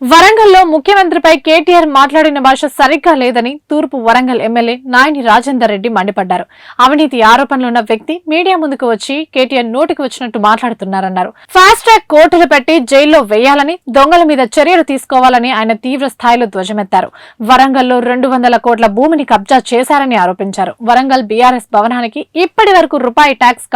వరంగల్లో ముఖ్యమంత్రిపై కేటీఆర్ మాట్లాడిన భాష సరిగ్గా లేదని తూర్పు వరంగల్ ఎమ్మెల్యే నాయని రాజేందర్ రెడ్డి మండిపడ్డారు. అవినీతి ఆరోపణలున్న వ్యక్తి మీడియా ముందుకు వచ్చి కేటీఆర్ నోటికి వచ్చినట్టు మాట్లాడుతున్నారన్నారు. ఫాస్ట్ ట్రాక్ కోర్టులు పెట్టి జైల్లో వేయాలని దొంగల మీద చర్యలు తీసుకోవాలని ఆయన తీవ్ర స్థాయిలో ధ్వజమెత్తారు. వరంగల్లో రెండు వందల కోట్ల భూమిని కబ్జా చేశారని ఆరోపించారు. వరంగల్ బీఆర్ఎస్ భవనానికి ఇప్పటి వరకు రూపాయి ట్యాక్స్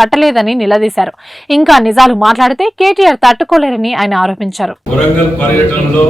కట్టలేదని నిలదీశారు. ఇంకా నిజాలు మాట్లాడితే కేటీఆర్ తట్టుకోలేరని ఆయన ఆరోపించారు. వరంగల్ పర్యటనలో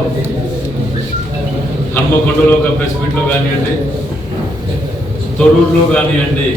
హన్మకొండలో ఒక ప్రెస్ మీట్లో కానివ్వండి తొరూరులో కానివ్వండి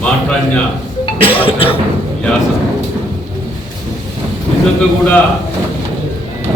మాట్లాడిన భాష, యాస. నిజంగా కూడా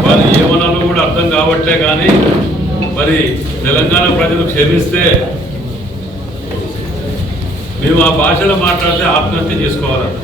వారు ఏమన్నాలో కూడా అర్థం కావట్లే కానీ మరి తెలంగాణ ప్రజలు క్షమిస్తే మేము ఆ భాషలో మాట్లాడితే ఆత్మహత్య చేసుకోవాలన్నా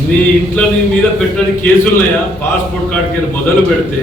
నీ ఇంట్లో నీ మీద పెట్టని కేసులున్నాయా పాస్పోర్ట్ కార్డుకి వెళ్ళి మొదలు పెడితే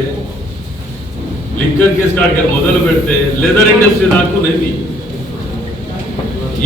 లింకర్ కేసు కార్డుకి వెళ్ళి మొదలు పెడితే లెదర్ ఇండస్ట్రీ దాకా నది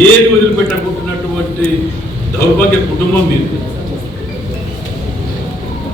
ఏది వదిలిపెట్టకుంటున్నటువంటి దౌర్భాగ్య కుటుంబం మీది.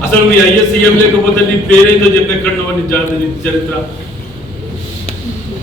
అసలు మీ ఐఎస్సీఎం లేకపోతే నీ పేరేందో చెప్పెక్కడ నీ చరిత్ర?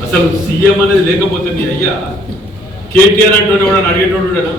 అసలు సీఎం అనేది లేకపోతే నీ అయ్యా కేటీఆర్ అంటూనే వాడు అడిగేటోడు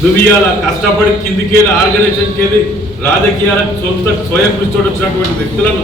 నువ్వు ఇవాళ కష్టపడి కిందికెళ్ళి ఆర్గనైజేషన్కి వెళ్ళి రాజకీయాలకు సొంత స్వయం కృషితో వచ్చినటువంటి వ్యక్తులను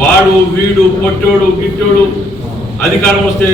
వాడు వీడు పొట్టోడు గిట్టోడు అధికారం వస్తే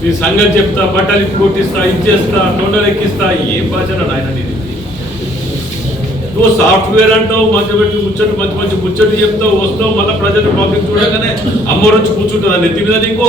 నీ సంగతి చెప్తా బట్టలు ఇప్పి కొట్టిస్తా ఇచ్చేస్తా తొండలు ఎక్కిస్తా ఏం భాషలో నాయన నీది? నువ్వు సాఫ్ట్వేర్ అంటావు మంచి మంచి ముచ్చట్లు మంచి మంచి ముచ్చట్లు చెప్తావు వస్తావు మళ్ళీ ప్రజలు పబ్లిక్ చూడగానే అమ్మ వచ్చి కూర్చుంటుంది నెత్తి మీద నీకు?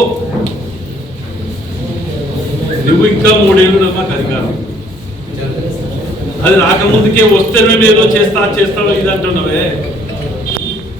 నువ్వు ఇంకా మూడేళ్ళు నాకు అధికారం. అది రాకముందుకే వస్తే మేము ఏదో చేస్తా చేస్తాం ఇది అంటున్నావే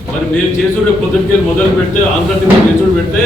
మరి మీరు చేసుడు పొద్దుటికి మొదలు పెడితే ఆంధ్రప్రదేశ్ చేసుడు పెడితే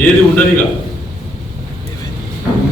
ఏది ఉండదుగా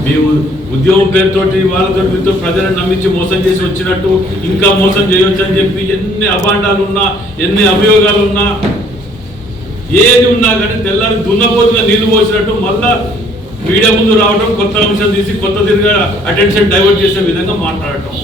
మేము ఉద్యోగం పేరుతోటి వాళ్ళతో మీతో ప్రజలను నమ్మించి మోసం చేసి వచ్చినట్టు ఇంకా మోసం చేయొచ్చు అని చెప్పి ఎన్ని అభాండాలు ఉన్నా ఎన్ని అభియోగాలు ఉన్నా ఏది ఉన్నా కానీ తెల్లారి దున్నపోతుగా నీళ్ళు పోసినట్టు మళ్ళా మీడియా ముందు రావడం కొత్త అంశం తీసి కొత్త తిరిగా అటెన్షన్ డైవర్ట్ చేసే విధంగా మాట్లాడటం.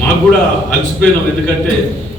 మాకు కూడా అలసిపోయినాం. ఎందుకంటే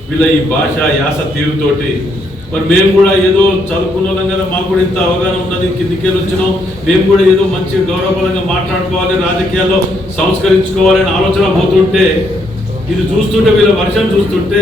వీళ్ళ ఈ భాష యాస తీరుతోటి. మరి మేము కూడా ఏదో చదువుకున్న వాళ్ళం కదా మాకు కూడా ఇంత అవగాహన ఉన్నది కిందికెళ్ళి వచ్చినాం. మేము కూడా ఏదో మంచి గౌరవపరంగా మాట్లాడుకోవాలి రాజకీయాల్లో సంస్కరించుకోవాలని ఆలోచన పోతుంటే ఇది చూస్తుంటే వీళ్ళ వర్షం చూస్తుంటే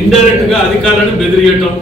ఇండైరెక్ట్గా అధికారాన్ని బెదిరియటం.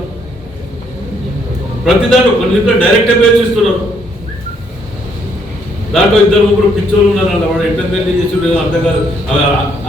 ప్రతి దాంట్లో కొన్ని డైరెక్ట్ బెదిరిస్తున్నారు దాంట్లో ఇద్దరు ముగ్గురు పిచ్చోళ్ళు ఉన్నారు అలా వాడు ఎట్లా పెళ్ళి చేసి అర్థం కాదు.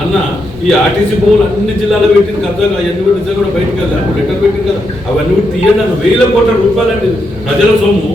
అన్న ఈ ఆర్టీసీ భూములు అన్ని జిల్లాలో పెట్టిన అర్థం కాదు. అవన్నీ కూడా నిజంగా కూడా బయటకు వెళ్ళాలి అప్పుడు లెటర్ పెట్టింది కదా. అవన్నీ కూడా తీయండి అన్న. వేల కోట్ల రూపాయలండి ప్రజల సొమ్ము.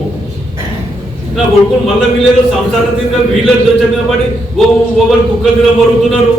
నా కొడుకులు మళ్ళీ వీళ్ళేదో సంసార తీరుగా వీళ్ళని దోచ మీద పడి ఓ ఓవర్ కుక్క మీద మరుగుతున్నారు.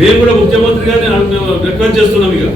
మేము కూడా ముఖ్యమంత్రి గారిని మేము రిక్వెస్ట్ చేస్తున్నాం ఇక.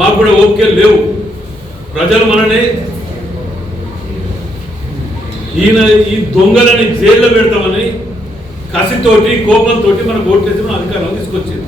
మాకు కూడా ఓకే లేవు. ప్రజలు మనని ఈయన ఈ దొంగలని జైల్లో పెడతామని కసితోటి కోపంతో మన ఓట్లేసిన అధికారం తీసుకొచ్చింది.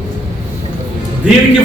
దీనికి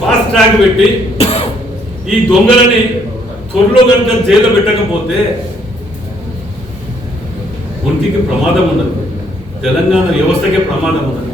ఫాస్ట్ ట్రాక్ పెట్టి ఈ దొంగలని త్వరలో కనుక జైల్లో పెట్టకపోతే ఒంటికి ప్రమాదం ఉన్నది తెలంగాణ వ్యవస్థకే ప్రమాదం ఉన్నది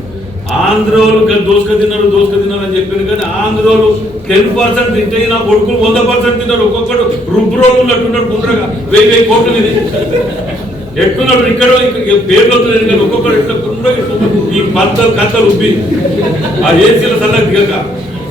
ఆంధ్రోలు దోసుక తిన్నారు దోసుక తిన్నారు అని చెప్పాను కానీ ఆంధ్రోలు టెన్ పర్సెంట్ తింటే నా కొడుకులు వంద పర్సెంట్ తిన్నారు ఒక్కొక్కడు రుబ్రోలు ఉన్నట్టున్నాడు గుండ్రగా. వెయ్యి వెయ్యి కోట్లు ఇది. ఎట్టున్నాడు ఇక్కడ పేర్లు వస్తున్నాయి కానీ ఒక్కొక్కడు ఎట్లా గుండ్రగా ఈ పంత కథ రుబ్బి. ఆ ఏసీల సల్ల దిగక.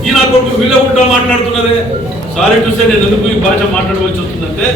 ఈ నా కొడుకు వీళ్ళ ఉంటా మాట్లాడుతున్నదే. సారీ చూస్తే నేను ఎందుకు ఈ భాష మాట్లాడవలసి వస్తుందంటే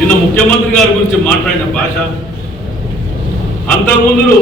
నిన్న ముఖ్యమంత్రి గారి గురించి మాట్లాడిన భాష. అంతకుముందు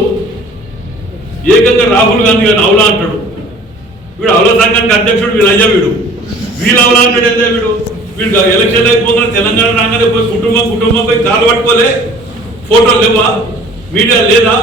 ఏకంగా రాహుల్ గాంధీ గారిని అవలా అంటాడు. వీడు అవల సంఘానికి అధ్యక్షుడు వీడు అయ్యా వీడు. వీళ్ళు అవలా అంటాడు అయ్యా వీడు? వీడు ఎలక్షన్ అయిపోగానే తెలంగాణ రాగానే పోయి కుటుంబం కుటుంబం పోయి కాలు పట్టుకోలే. ఫోటోలు లేవా? మీడియా లేదా?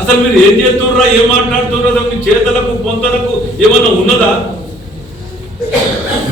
అసలు మీరు ఏం చేస్తుర్రా ఏం మాట్లాడుతుర్రా మీ చేతలకు పొంతలకు ఏమన్నా ఉన్నదా?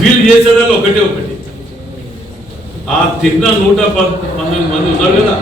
వీళ్ళు చేసేదాన్ని ఒకటే ఒకటి. ఆ తిన్న నూట పంతొమ్మిది మంది ఉన్నారు కదా.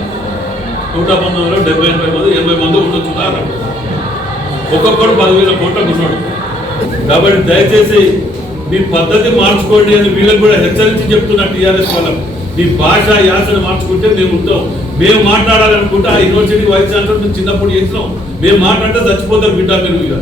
నూట పంతొమ్మిదిలో డెబ్బై ఎనభై మంది ఎనభై మంది ఉండొచ్చు ఉన్నారు ఒక్కొక్కడు పదివేల కోట్ల ఉన్నాడు కాబట్టి దయచేసి మీ పద్ధతి మార్చుకోండి అని వీళ్ళకి కూడా హెచ్చరించి చెప్తున్నా టీఆర్ఎస్ వాళ్ళకు మీ భాష యాసను మార్చుకుంటే మేము ఉంటాం. మేము మాట్లాడాలనుకుంటే ఆ యూనివర్సిటీ వైస్ ఛాన్సలర్ మేము చిన్నప్పుడు చేసినాం. మేము మాట్లాడితే చచ్చిపోతారు బిడ్డ మీరు ఇక.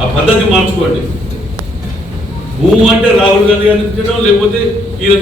ఆ పద్ధతి మార్చుకోండి. భూమి అంటే రాహుల్ గాంధీ గారిని లేకపోతే ఈయన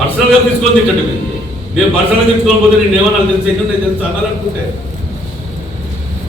పర్సనల్గా తీసుకొని తిట్టండి మీరు. నేను పర్సనల్ చెప్పుకోని పోతే నేను ఏమన్నా తెలిసి నేను తెలుసు అనాలనుకుంటే.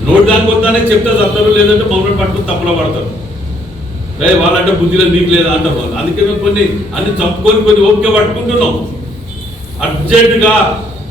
నోటి దానికి వద్దానే చెప్తే చస్తారు లేదంటే మమ్మల్ని పట్టుకుని తప్పులో పడతారు. రే వాళ్ళంటే బుద్ధిలో నీకు లేదా అంటాం అందుకే మేము కొన్ని అన్ని చంపుకొని కొన్ని ఓకే పట్టుకుంటున్నాం. అర్జెంటుగా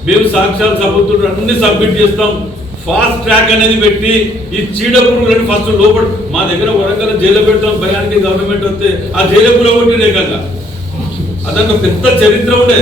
మేము సాక్ష్యాలు సబుతులు అన్ని సబ్మిట్ చేస్తాం. ఫాస్ట్ ట్రాక్ అనేది పెట్టి ఈ చీడ పురుగులని ఫస్ట్ లోపల మా దగ్గర వరంగల్ జైలు పెడతాం. భయానికి గవర్నమెంట్ వస్తే ఆ జైలు పురుగు కొట్టిన ఏకంగా అదొక పెద్ద చరిత్ర ఉండే.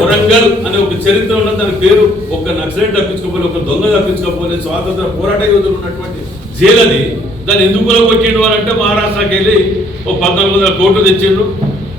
వరంగల్ అనే ఒక చరిత్ర ఉన్న దాని పేరు ఒక నక్సలైట్ తప్పించుకోపోలే ఒక దొంగ తప్పించుకోపోలే స్వాతంత్ర పోరాట యోధులు ఉన్నటువంటి జైలని దాన్ని ఎందుకు కొట్టిండు అని అంటే మహారాష్ట్రకి వెళ్ళి ఓ పద్నాలుగు వందల కోట్లు తెచ్చిండ్రు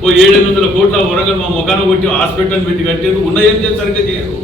ఓ ఏడెనిమిది వందల కోట్ల వరంగల్ మా ముఖాన కొట్టి హాస్పిటల్ పెట్టి కట్టిండ్రు ఉన్న ఏం చేస్తారు చేయరు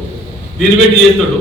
దీన్ని పెట్టి చేస్తాడు.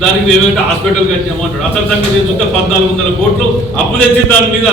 దానికి మేమేంటే హాస్పిటల్ కట్టామంటాడు అసలు సంగతి చూస్తే పద్నాలుగు వందల కోట్లు అప్పు తెచ్చి దాని మీద.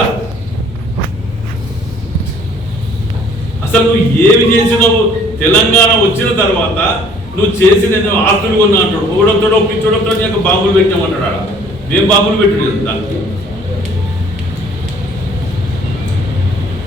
అసలు నువ్వు ఏమి చేసినావు? తెలంగాణ వచ్చిన తర్వాత నువ్వు చేసిన ఎన్నో ఆస్తులు కొన్నా అంటాడు. ఒకడంతో ఒప్పించడంతో నీకు బాబులు పెట్టామన్నాడు ఆడ. మేము బాబులు పెట్టాడు దానికి